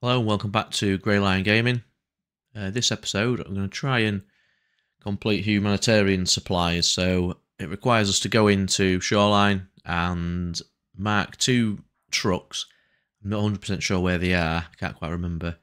Hello and welcome back to Grey Lion Gaming. Uh, this episode I'm going to try and complete humanitarian supplies. So it requires us to go into Shoreline and mark two trucks. I'm not 100% sure where they are, I can't quite remember.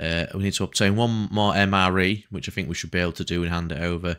Uh, we need to obtain one more MRE, which I think we should be able to do and hand it over.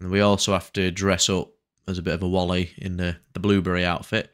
And we also have to dress up as a bit of a Wally in the, the blueberry outfit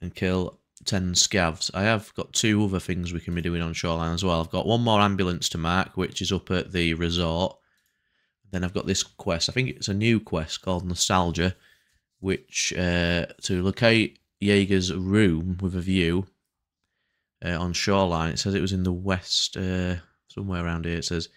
and kill 10 scavs. I have got two other things we can be doing on Shoreline as well. I've got one more ambulance to mark, which is up at the resort. Then I've got this quest. I think it's a new quest called Nostalgia, which uh, to locate Jaeger's room with a view uh, on Shoreline. It says it was in the west, uh, somewhere around here. It says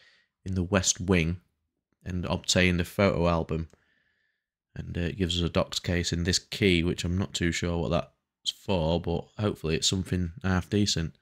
in the west wing, and obtain the photo album. And uh, it gives us a docs case in this key, which I'm not too sure what that for, but hopefully it's something half decent.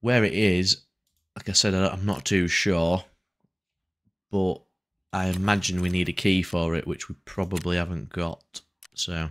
Where it is, like I said, I'm not too sure, but I imagine we need a key for it, which we probably haven't got. So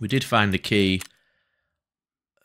we did find a key.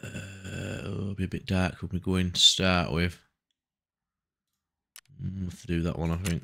Uh, it'll be a bit dark when we go in to start with. We'll have to do that one, I think.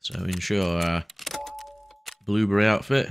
So ensure blueberry outfit.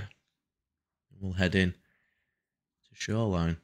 We'll head in to Shoreline.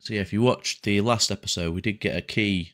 So yeah, if you watched the last episode, we did get a key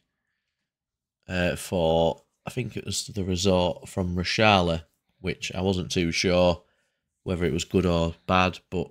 uh, for, I think it was the resort from Reshala, which I wasn't too sure whether it was good or bad, but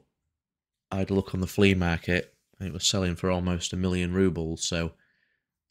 I had a look on the flea market and it was selling for almost a million rubles, so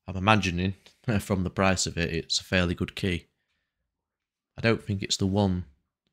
I'm imagining from the price of it, it's a fairly good key. I don't think it's the one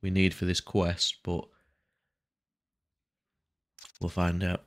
we need for this quest, but we'll find out.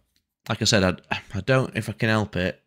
Like I said, I, I don't, if I can help it,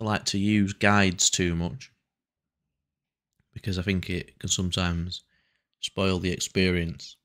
I like to use guides too much because I think it can sometimes spoil the experience.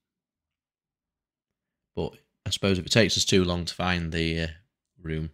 But I suppose if it takes us too long to find the uh, room,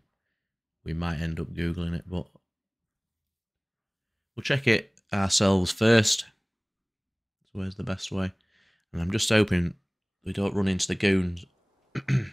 we might end up googling it. But we'll check it ourselves first. Where's the best way? And I'm just hoping we don't run into the goons. I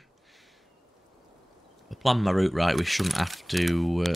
planned my route right, we shouldn't have to uh,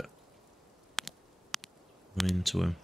run into them.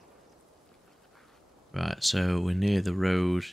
Right, so we're near the road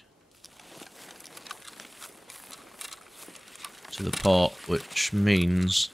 to the port, which means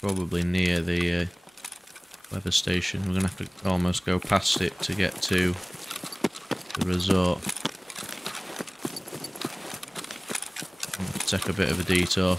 probably near the uh, weather station. We're going to have to almost go past it to get to the resort. Take a bit of a detour.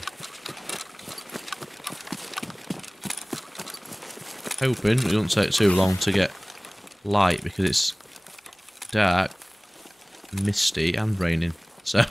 Hoping it doesn't take too long to get light because it's dark, misty and raining. So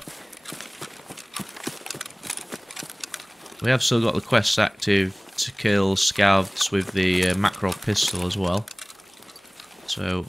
we have still got the quest active to kill scavs with the uh, macro pistol as well. So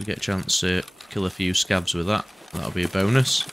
we get a chance to kill a few scavs with that, that'll be a bonus.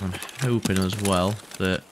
I'm hoping as well that...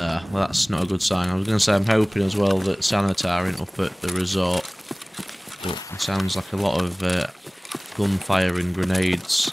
Ah, well that's not a good sign. I was going to say I'm hoping as well that Sanitar ain't up at the resort. But it sounds like a lot of uh, gunfire and grenades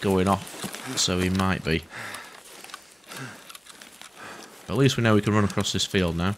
going off, so he might be. But at least we know we can run across this field now.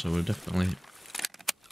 so we're definitely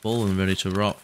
full and ready to rock.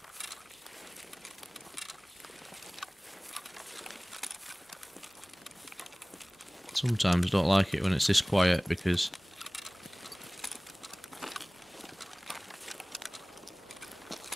Sometimes I don't like it when it's this quiet because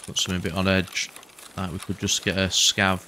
puts me a bit on edge. Like we could just get a scav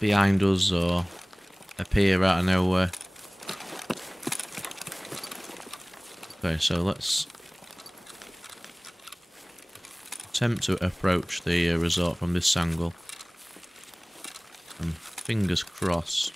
behind us or appear out of nowhere. Okay, so let's attempt to approach the uh, resort from this angle. And fingers crossed,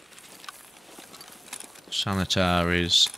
Sanitar is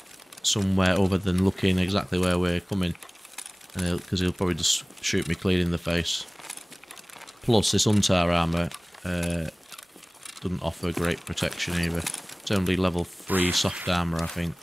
somewhere other than looking exactly where we're coming. Because he'll, he'll, probably just shoot me clean in the face. Plus, this Untar armour uh, doesn't offer great protection either. It's only level 3 soft armour, I think.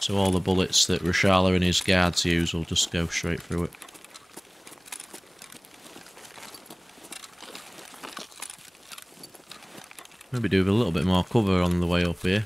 So all the bullets that Reshala and his guards use will just go straight through it. Maybe do a little bit more cover on the way up here.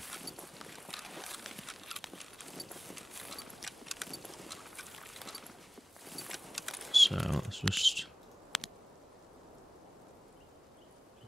So let's just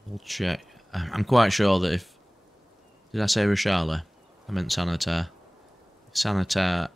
double check. I'm quite sure that if did I say Reshala? I meant Sanitar. If Sanitar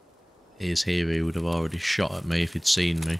is here, he would have already shot at me if he'd seen me.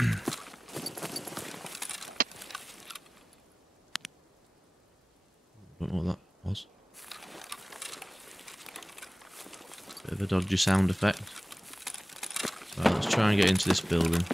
Don't know what that was. Bit of a dodgy sound effect. Right, let's try and get into this building.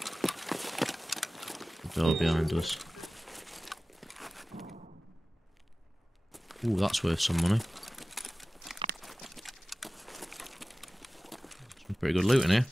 The door behind us. Ooh, that's worth some money. Some pretty good loot in here.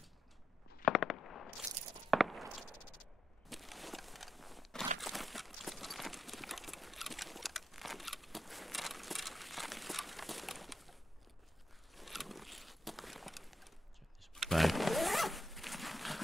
Bag.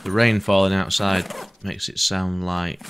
The rain falling outside makes it sound like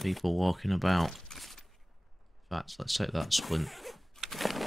people walking about. In fact, let's take that splint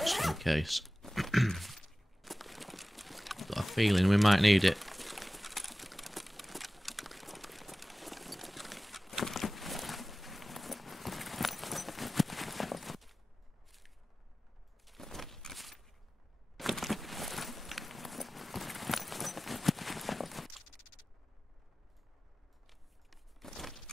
just in case. Got a feeling we might need it.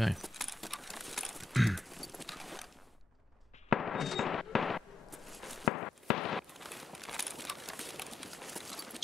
Okay.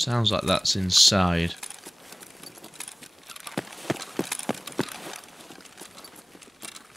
Sounds like that's inside.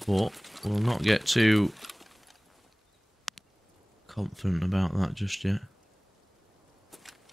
But we'll not get too confident about that just yet.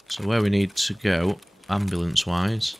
So where we need to go, ambulance-wise,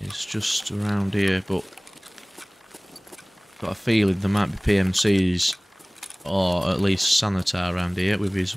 is just around here, but got a feeling there might be PMCs or at least Sanitar around here with his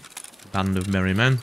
band of merry men.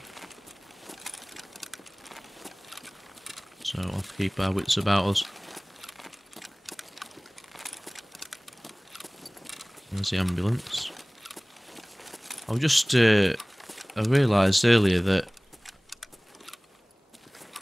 So I'll keep our wits about us. There's the ambulance. I just, uh, I realised earlier that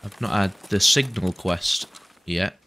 I've not had the signal quest yet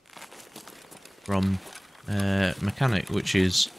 from uh, Mechanic, which is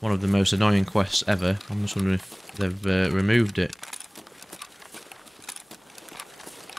one of the most annoying quests ever. I'm just wondering if they've uh, removed it.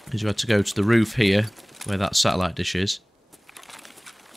Because you had to go to the roof here, where that satellite dish is.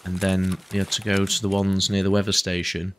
And then you had to go to the ones near the weather station.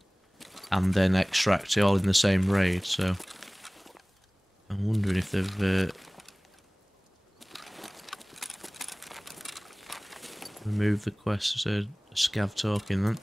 And then extract it all in the same raid, so... I'm wondering if they've... Uh, removed the quest as a scav talking then.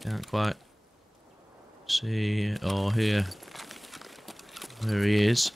Can't quite see or hear where he is.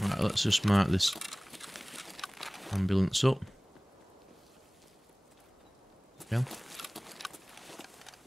Right, let's just mark this ambulance up. Yeah.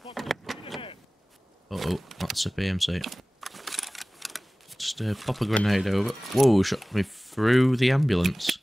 Uh oh, that's a PMC. Just uh, pop a grenade over. Whoa, shot me through the ambulance.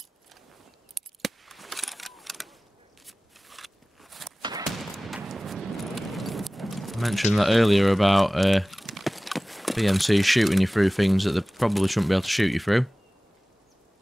I mentioned that earlier about uh, PMC shooting you through things that they probably shouldn't be able to shoot you through.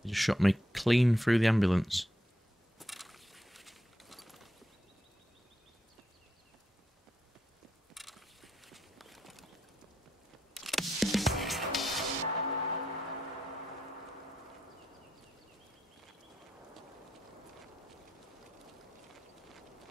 He just shot me clean through the ambulance.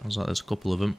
Sounds like there's a couple of them.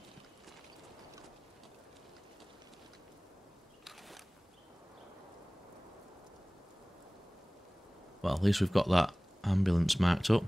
at least we've got that ambulance marked up.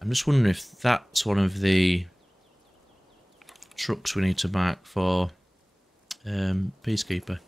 I'm just wondering if that's one of the trucks we need to mark for um, Peacekeeper.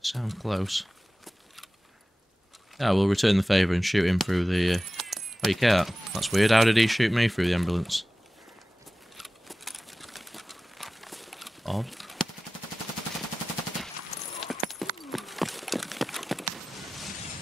Sounds close. Yeah, we'll return the favour and shoot him through the... Uh, oh, you can't. That's weird. How did he shoot me through the ambulance? Odd.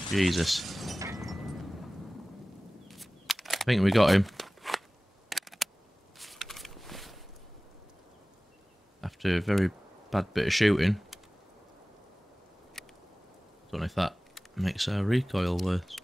Jesus. I think we got him. After a very bad bit of shooting. Don't know if that makes our recoil worse.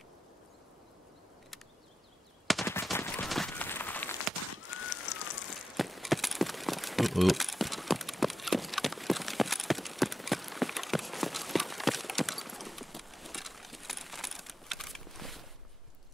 Uh oh.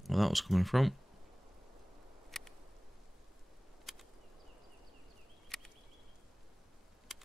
Where that was coming from.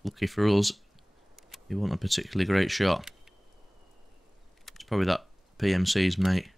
Lucky for us, he wasn't a particularly great shot. It's probably that PMC's mate.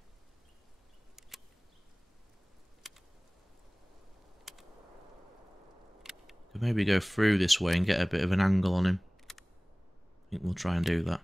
Could maybe go through this way and get a bit of an angle on him. I think we'll try and do that.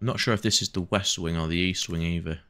I'm not sure if this is the west wing or the east wing either.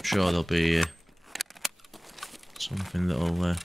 I'm sure there'll be uh, something that'll... Uh...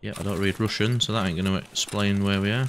Yeah, I don't read Russian, so that ain't going to explain where we are.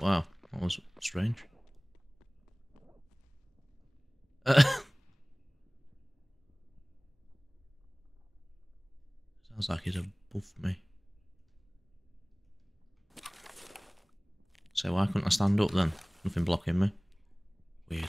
Wow, that was strange. Uh, sounds like he's above me. So why couldn't I stand up then? Nothing blocking me. Weird.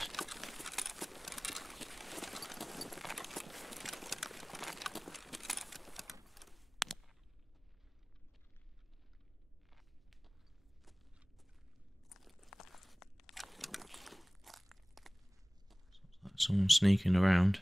Sneaking around.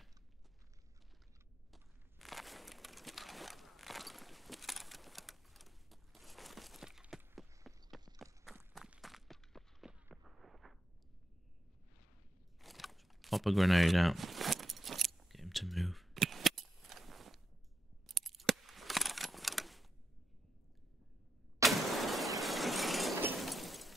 Pop a grenade out. Get him to move.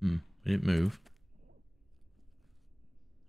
Hmm, he didn't move.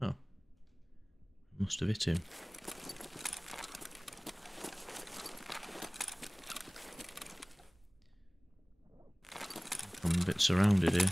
Oh. Have hit him. I'm a bit surrounded here.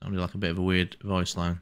Sounded like a bit of a weird voice line.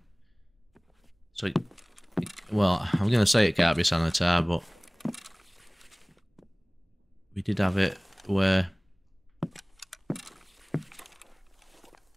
So, it, it, well, I'm going to say it can't be Sanitar, but we did have it where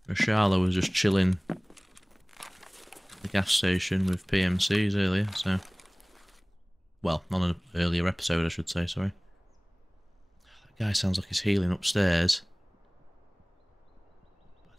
Reshala was just chilling the gas station with PMCs earlier, so... Well, on an earlier episode, I should say, sorry. That guy sounds like he's healing upstairs.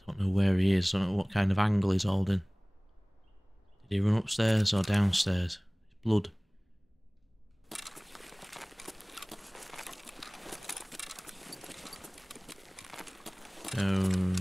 I don't know where he is, I don't know what kind of angle he's holding. Did he run upstairs or downstairs? Blood. Goes...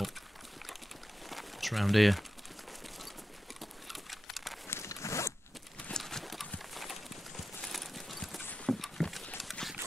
Oh. It's around here.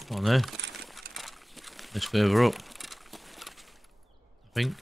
On there. It's further up. I think.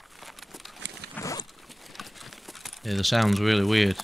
Yeah, the sound's really weird.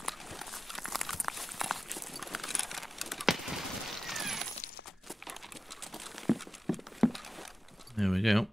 There we go.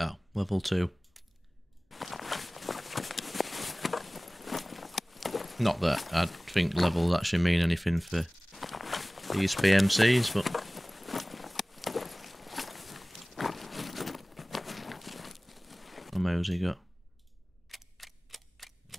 Oh, level two. Not that I think level actually mean anything for these PMCs, but... How many has he got?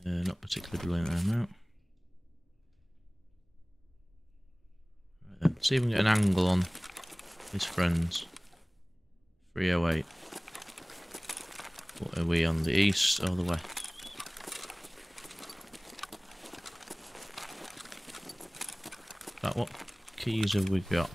Uh, not particularly brilliant ammo. Right, let's see if we can get an angle on his friends. 308. What are we on the east or the west? What keys have we got?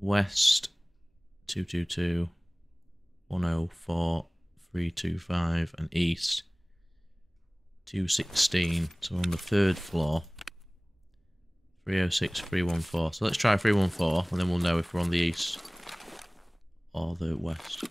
West 222 104 325 and east 216. So on the third floor. 306 314. So let's try 314 and then we'll know if we're on the east or the west.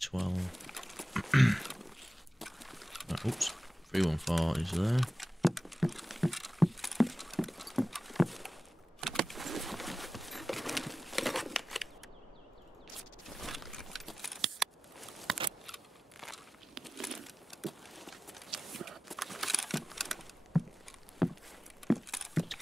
12. right, oops. 314 is there.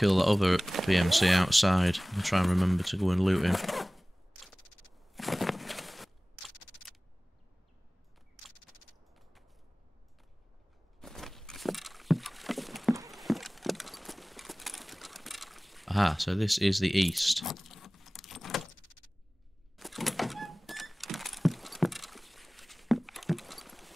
Kill that other PMC outside and try and remember to go and loot him. So this is the east.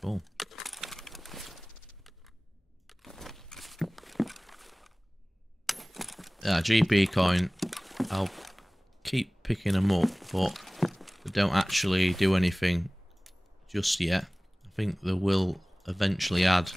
Cool. Ah, GP coin. I'll keep picking them up, but they don't actually do anything just yet. I think they will eventually add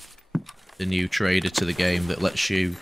the new trader to the game that lets you...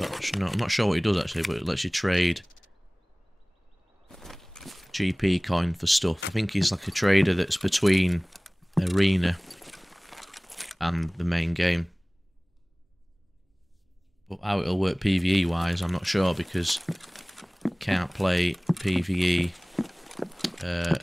I am not sure what he does actually, but it lets you trade GP coin for stuff. I think he's like a trader that's between Arena and the main game. But how it'll work PvE wise, I'm not sure because can't play PvE uh,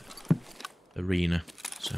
arena. So.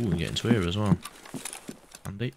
Ooh, we get into here as well. Handy.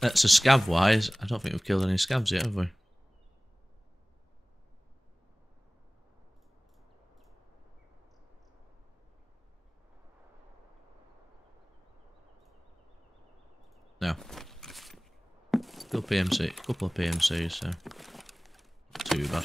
That's a scav wise. I don't think we've killed any scavs yet, have we? No. PMC, couple of PMCs, so not too bad.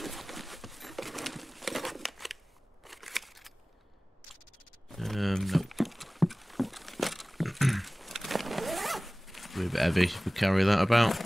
Um, nope. A bit heavy if we carry that about.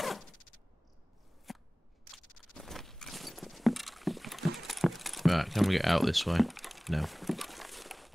Right, can we get out this way? No.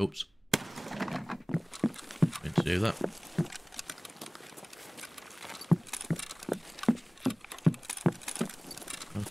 Oops. Need to do that.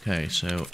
Okay, so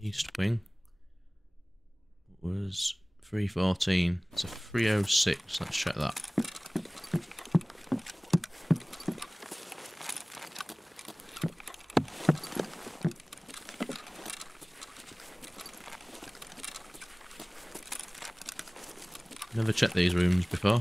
east wing was 314 to 306. Let's check that. Never checked these rooms before.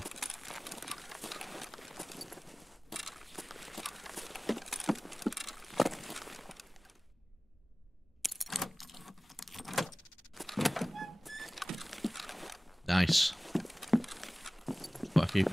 Nice.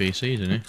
Quite a few PCs in here.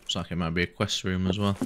Looks like it might be a quest room as well.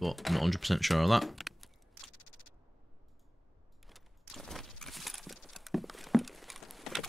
But I'm not 100% sure of that.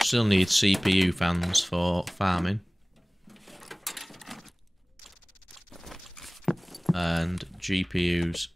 Still need CPU fans for farming. And GPUs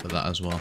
for that as well.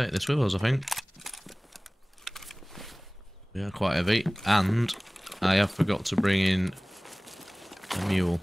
Take this with us, I think. Yeah, quite heavy. And I have forgot to bring in a mule.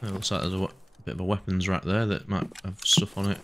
It looks like there's a bit of a weapons rack there that might have stuff on it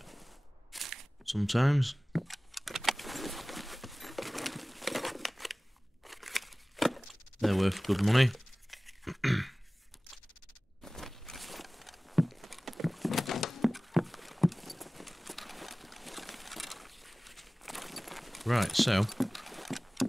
sometimes. They're worth good money. Right, so... I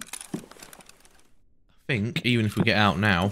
think, even if we get out now...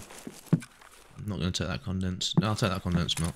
I'm not going to take that condensed... No, I'll take that condensed milk.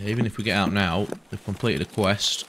Yeah, even if we get out now, we've completed a quest.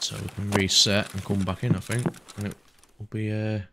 So we can reset and come back in, I think. And it will be a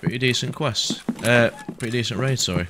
pretty decent quest. Uh, pretty decent raid, sorry.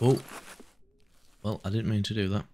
Oh. Well, I didn't mean to do that.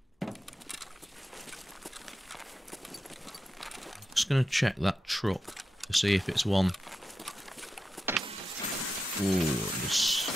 Just going to check that truck to see if it's one Ooh, this...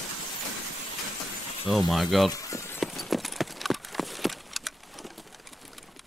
Oh my god.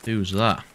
Who's that?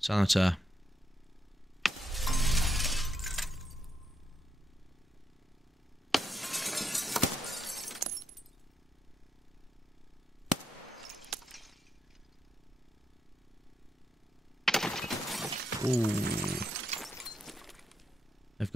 Sanitar.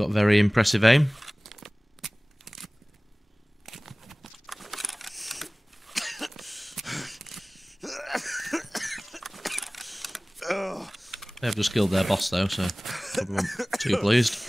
Got very impressive aim. They've just killed their boss though, so probably won't too pleased.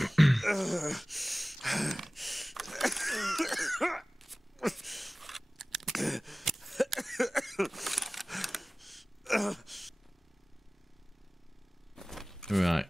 right.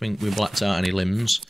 I out any limbs.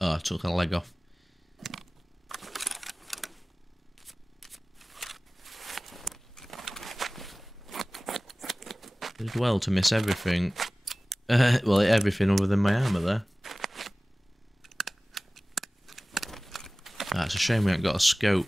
Oh, I took a leg off. Did well to miss everything. Uh, well, everything other than my armour there. That's ah, a shame we haven't got a scope.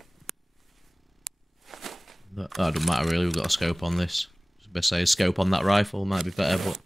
Oh, it doesn't matter really, we've got a scope on this. I was say a scope on that rifle might be better, but...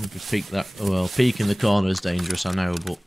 Maybe peek that... Oh, well, peek in the corner is dangerous, I know, but...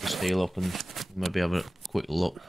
Just heal up and maybe have a quick look.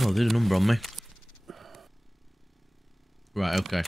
Oh, there's a number on me. Right, okay.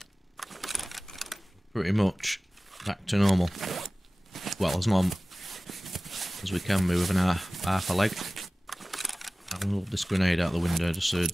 Pretty much back to normal. Well, as normal as we can be with an half, a leg. I will this grenade out the window, just heard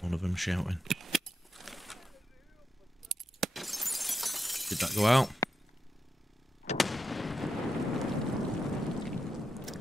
one of them shouting. Did that go out?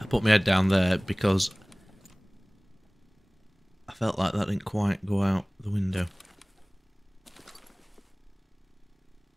I put my head down there because I felt like that didn't quite go out the window.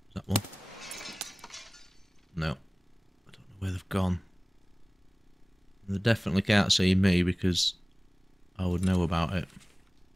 Is that one? No. I don't know where they've gone. They definitely can't see me because I would know about it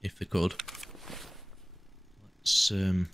if they could. Let's um,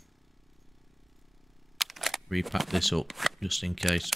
repack this up just in case.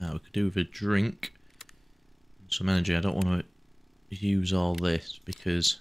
Now we could do with a drink. Some energy. I don't want to use all this because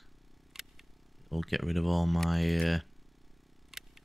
it'll get rid of all my uh,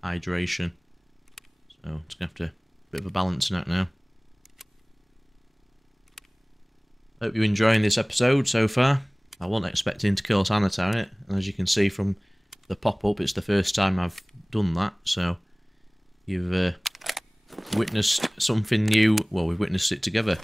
hydration. So it's going to have to bit of a balancing act now. Hope you're enjoying this episode so far. I wasn't expecting to kill Sanitar in it, and as you can see from the pop-up, it's the first time I've done that, so you've uh, witnessed something new. Well, we've witnessed it together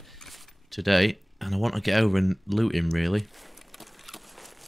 today, and I want to get over and loot him, really.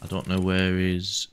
I don't know where his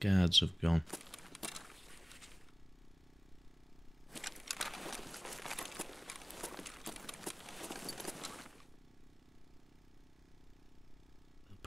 guards have gone.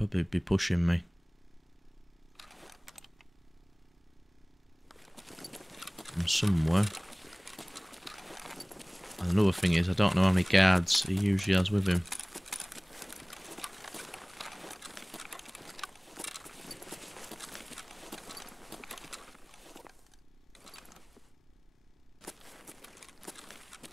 probably be pushing me. I'm somewhere. And another thing is, I don't know how many guards he usually has with him.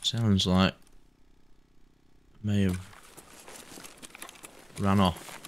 Sounds like may have ran off.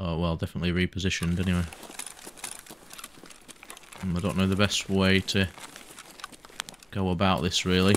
Oh well, definitely repositioned anyway. And I don't know the best way to go about this really.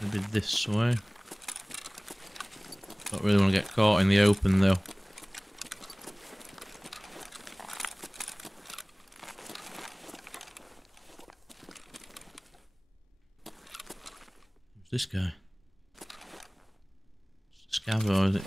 Maybe this way. Don't really want to get caught in the open though. Who's this guy? Scavo, is it?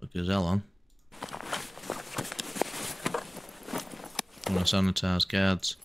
Got a gazelle on. I Want to Sanitar's guards.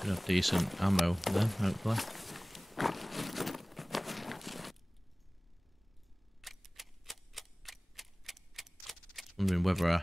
Should have decent ammo then, hopefully. Wondering whether I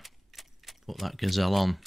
put that gazelle on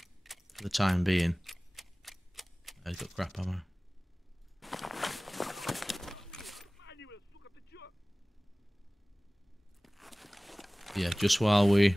for the time being. He's got crap ammo. Yeah, just while we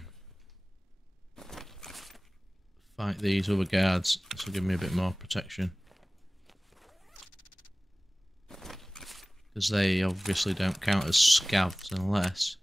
fight these other guards, this will give me a bit more protection. Because they obviously don't count as scavs unless...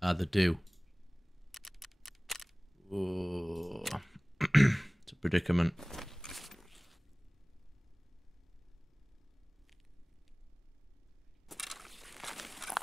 Ah, they do. Oh, it's a predicament.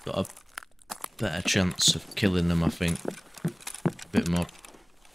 Got a better chance of killing them, I think. A bit more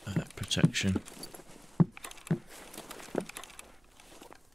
uh, protection.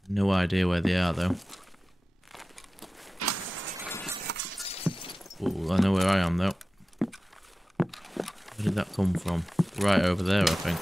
No idea where they are, though. Ooh, I know where I am, though. Where did that come from? Right over there, I think.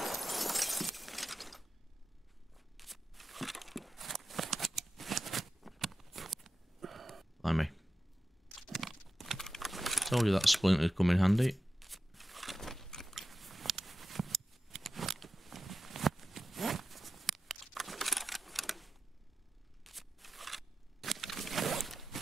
Blimey. Told you that splint would come in handy.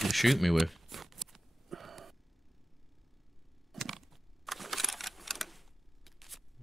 You shoot me with.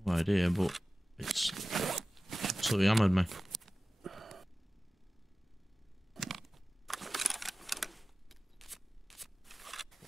No idea, but it's absolutely hammered me.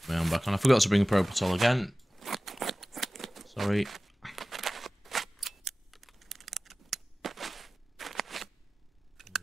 Put my back on. I forgot to bring a Propital again. Sorry.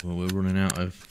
Well, we're running out of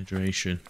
hydration.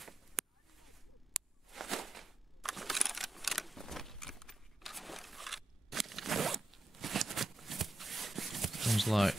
Like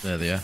there they are.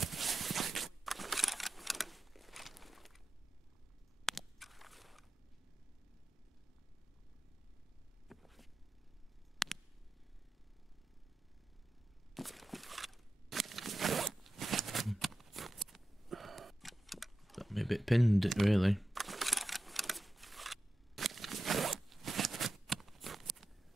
Got me a bit pinned, really.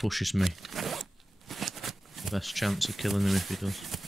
Pushes me. Best chance of killing him if he does.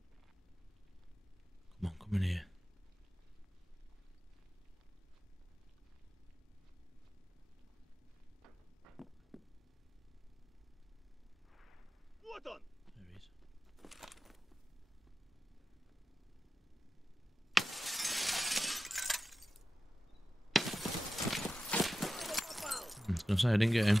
I was gonna say I didn't get him.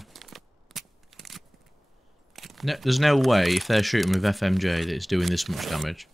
No, there's no way if they're shooting with FMJ that it's doing this much damage.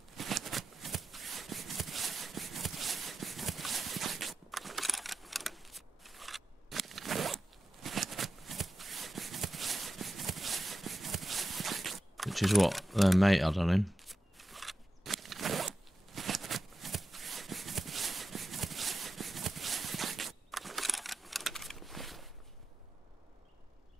Which is what their mate had on him.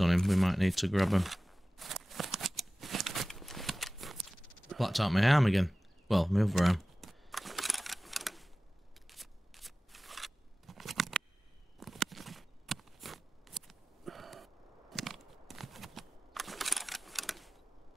On him. We might need to grab him. Blacked out my arm again. Well, other arm.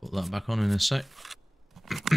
Put that back on in a sec.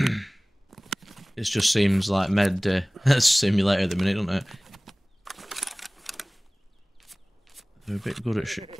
it just seems like med uh, simulator at the minute, do not it? They're a bit good at shit.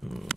Come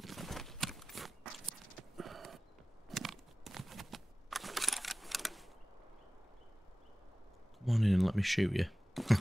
on in and let me shoot you.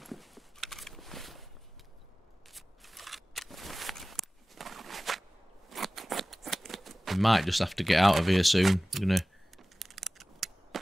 we might just have to get out of here soon. We're gonna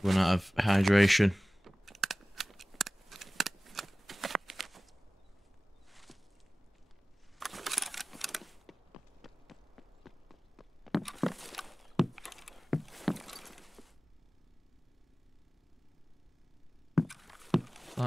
run out of hydration.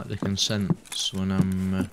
like they can sense when I'm uh,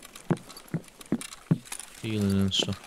healing and stuff.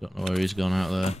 Don't know where he's gone out there.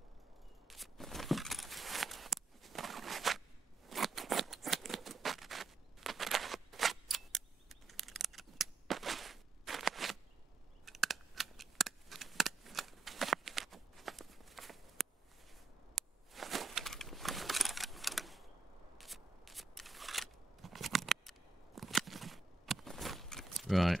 Right.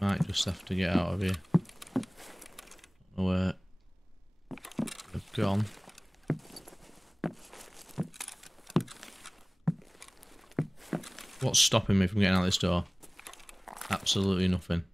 Might just have to get out of here. Where they've gone. What's stopping me from getting out this door? Absolutely nothing.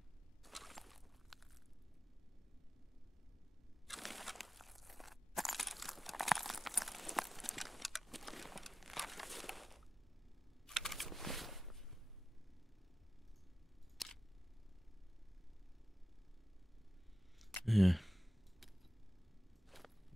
Yeah.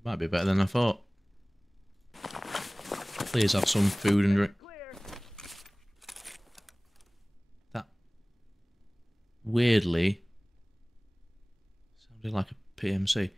Might be better than I thought. Please have some food and drink. That weirdly sounded like a PMC.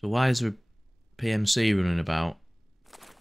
So why is there a PMC running about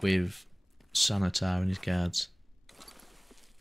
with Sanitar and his guards?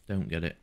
Don't get it.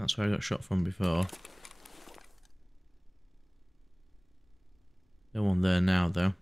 That's where I got shot from before. No one there now, though.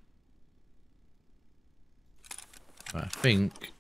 Right, I think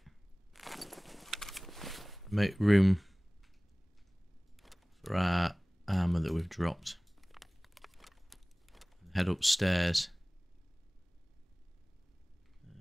make room for our armor that we've dropped. Head upstairs.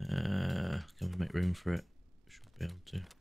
Uh, can we make room for it? Should be able to.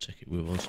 Take it with us.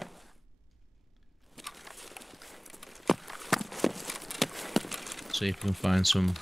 See if we can find some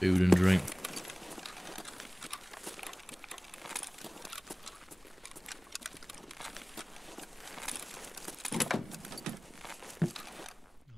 food and drink.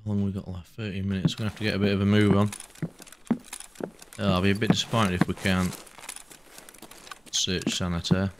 How long we got left? 30 minutes. We're going to have to get a bit of a move on. I'll be a bit disappointed if we can't search Sanitar.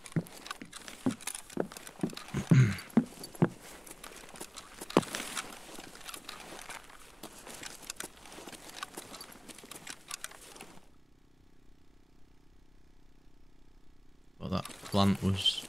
But that plant was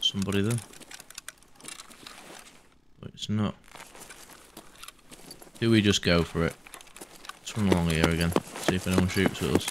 somebody there. But it's not. Do we just go for it? Let's run along here again. See if anyone shoots at us.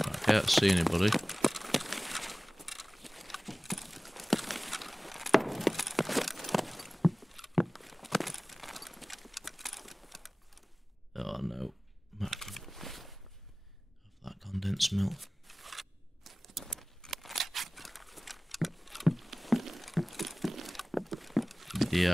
I can't see anybody.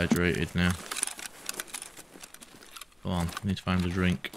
dehydrated now. Come on, I need to find a drink.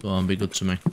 Go on, be good to me.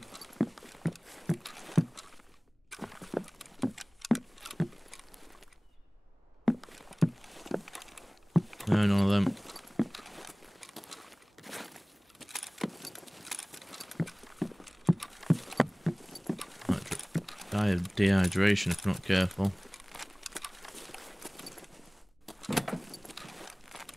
Die of dehydration if not careful.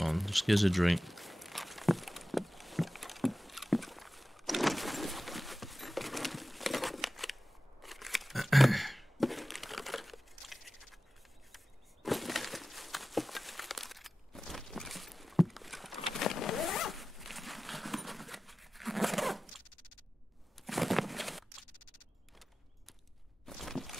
On, just give a drink.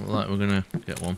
Look like we're gonna get one.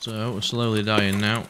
So we're slowly dying now.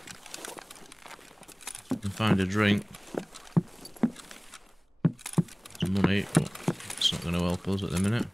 Can find a drink. Some money, but it's not going to help us at the minute.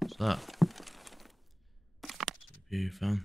What's that? CPU fan.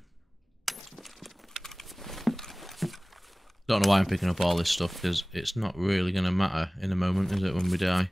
Don't know why I'm picking up all this stuff because it's not really going to matter in a moment, is it, when we die?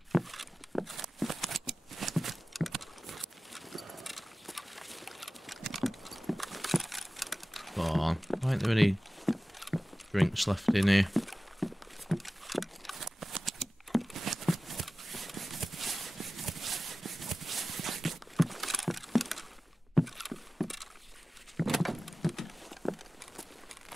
Go Why aren't there any drinks left in here?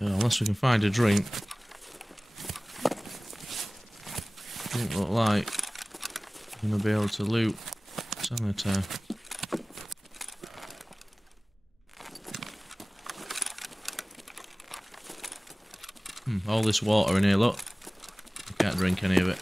Unless we can find a drink. Doesn't look like we're gonna be able to loot Sanitar. All this water in here, look. I can't drink any of it.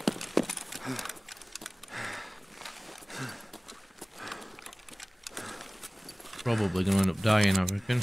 Probably gonna end up dying, I reckon.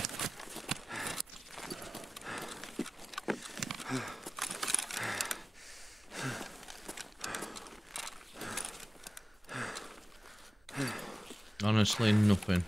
Honestly, nothing.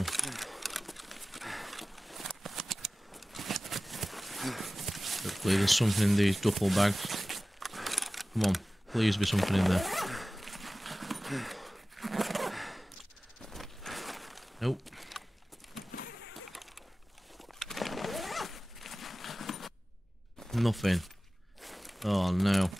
Oh no. Hopefully there's something in these duffel bags. Come on, please be something in there. Nope. Nothing. Oh no.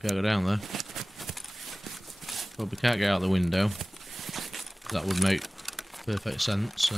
Can't go down there. Probably can't get out the window. That would make perfect sense, so.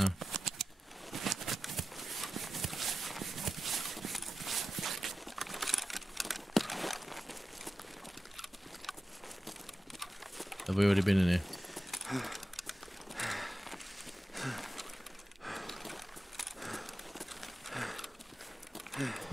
Have we already been in here?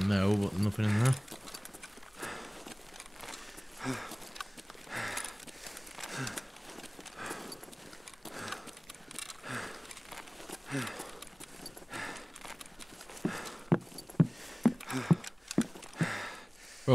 No, but nothing in there.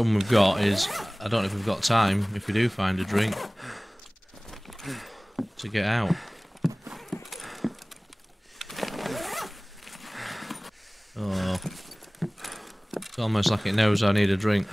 Problem we've got is, I don't know if we've got time, if we do find a drink, to get out. Oh. It's almost like it knows I need a drink.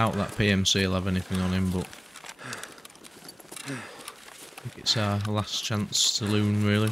Doubt that PMC will have anything on him, but I think it's our last chance to loon, really.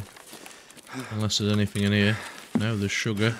Unless there's anything in here. No, there's sugar.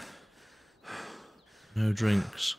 No drinks.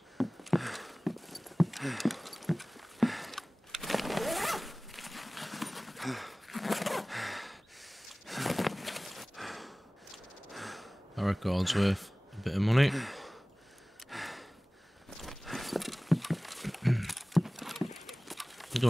Our record's worth a bit of money. It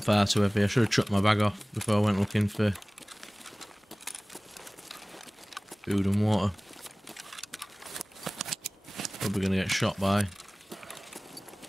far too heavy. I should have chucked my bag off before I went looking for food and water. Probably gonna get shot by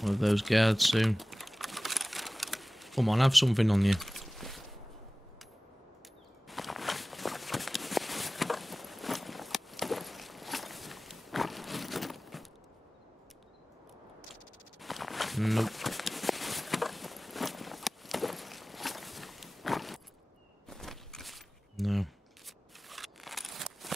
one of those guards soon. Come on, have something on you.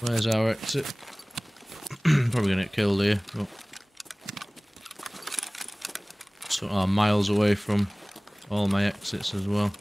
Where's our exit? Probably gonna get killed here. But so I'm miles away from all my exits as well.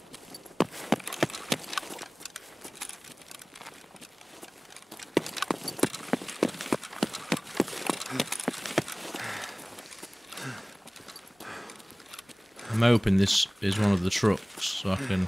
I'm hoping this is one of the trucks so I can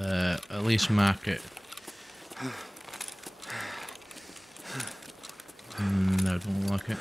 uh, at least mark it. No, don't like it.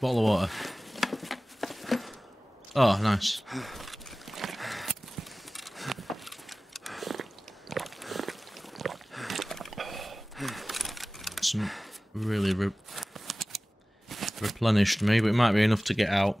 Bottle of water. Oh, nice. It's really re replenished me, but it might be enough to get out.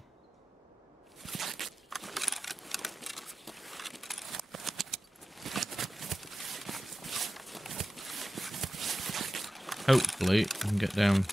Hopefully, I can get down.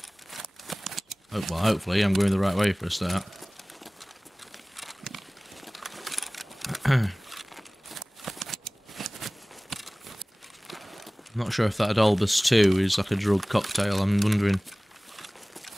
Oh, well, hopefully, I'm going the right way for a start. I'm not sure if that Obdolbos 2 is like a drug cocktail. I'm wondering,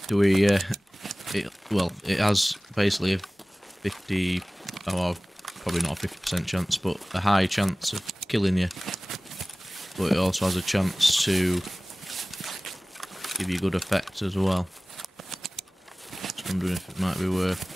do we, uh, it, well, it has basically a 50, or probably not a 50% chance, but a high chance of killing you. But it also has a chance to give you good effects as well. Just wondering if it might be worth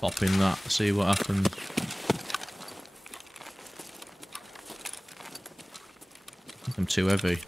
popping that, see what happens. I'm too heavy.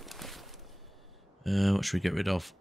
Uh, what should we get rid of?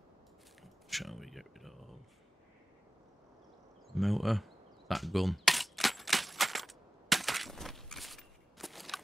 Shall we get rid of motor? That gun.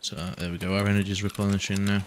So there we go. Our energy's replenishing now.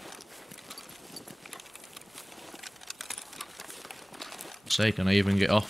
Say, can I even get off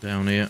down here?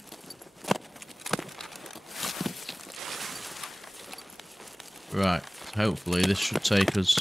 Right. Hopefully this should take us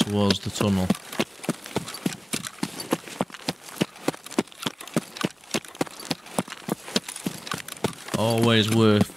towards the tunnel. Always worth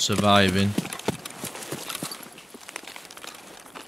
surviving.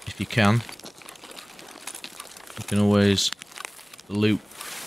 If you can. You can always loot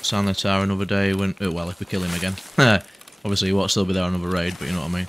Sanitar another day when... Oh, well, if we kill him again. Uh, obviously, he won't still be there another raid, but you know what I mean.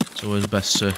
It's always best to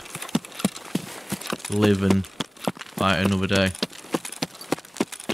live and fight another day.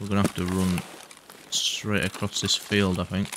We're going to have to run straight across this field, I think.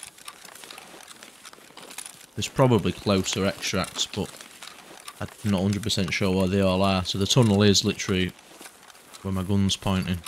There's probably closer extracts, but I'm not 100% sure where they all are. So the tunnel is literally where my gun's pointing.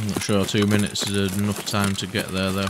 I'm not sure two minutes is enough time to get there though.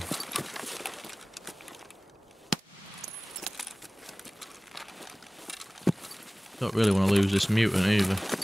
Don't really want to lose this mutant either.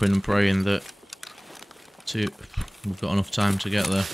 Hoping and praying that to we've got enough time to get there.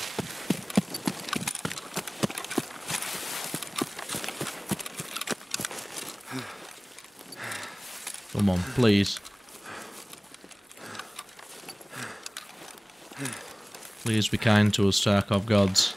Come on, please. Please be kind to us, Tarkov gods.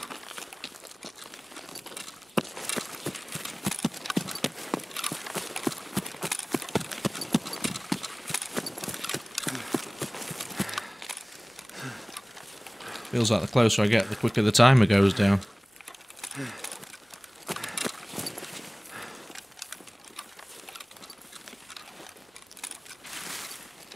Feels like the closer I get, the quicker the timer goes down.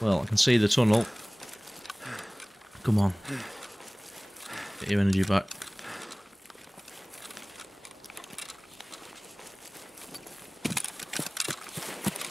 Well, I can see the tunnel. Come on. Get your energy back.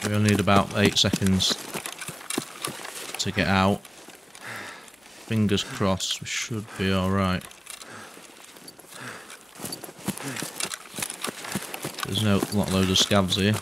We only need about eight seconds to get out. Fingers crossed, we should be alright. There's no not loads of scavs here.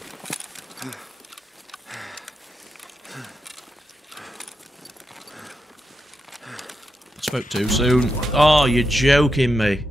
Spoke too soon. Oh, you're joking me.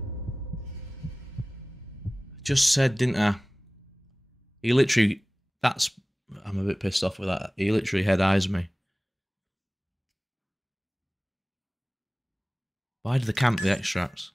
Just said, didn't I? He literally. That's. Bit pissed off with that. He literally head eyes me. Why did they camp the extracts?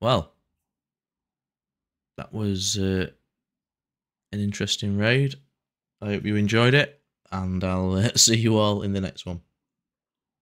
Well, that was uh, an interesting raid. I hope you enjoyed it, and I'll uh, see you all in the next one.